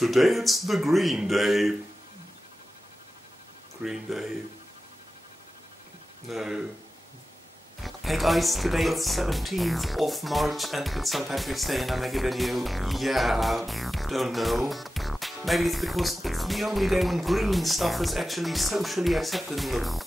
Today it's the Green Day. Green Day. No. Hey guys, today it's 17th of March and it's St. Patrick's Day and I make a video. Yeah, don't know. Maybe it's because it's the only day when green stuff is actually socially accepted in the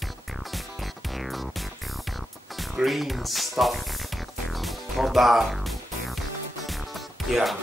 green stuff. Not that. Yeah.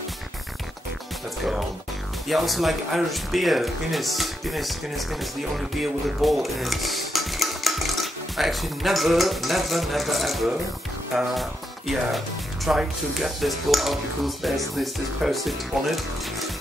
Let's go on. Yeah, also like Irish beer, Guinness, Guinness, Guinness, Guinness, the only beer with a ball in it. I actually never, never, never, ever, uh, yeah, tried to get this ball out because there's this, this post-it on it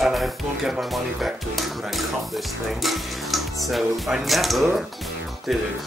and I won't get my money back to when I cut this thing. So I never did it.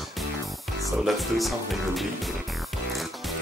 So let's do something illegal.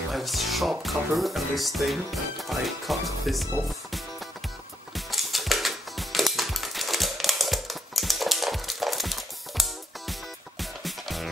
I have sharp cutter and this thing, and I cut this off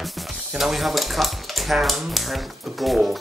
And now we have a cut can and a ball.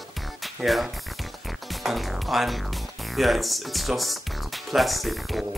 Yeah. And I'm yeah, it's it's just plastic ball.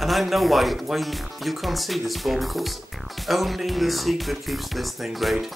And I know why why you can't see this ball because only the secret keeps this thing great.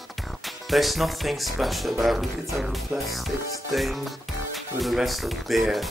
There's nothing special about it, it's only plastic thing with the rest of beer.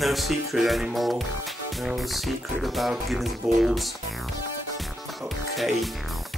No secret anymore. No secret about Guinness balls.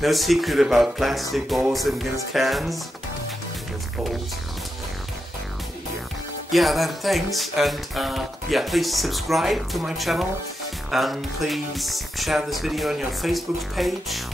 No secret about plastic balls and Guinness cans. Guinness balls. Yeah, then thanks, and uh, yeah, please subscribe to my channel, and please share this video on your Facebook page.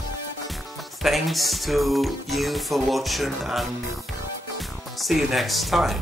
Thanks to you for watching, and see you next time.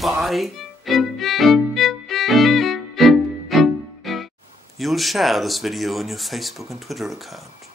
Bye! You'll share this video on your Facebook and Twitter account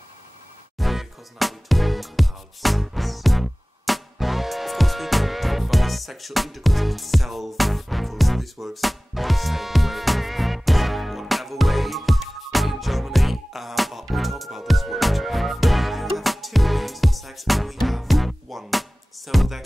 Of course, we talk about sexual intercourse itself because this works the same way, whatever way. In Germany, uh, but we talk about this word. You have two ways of sex, and we have one. So that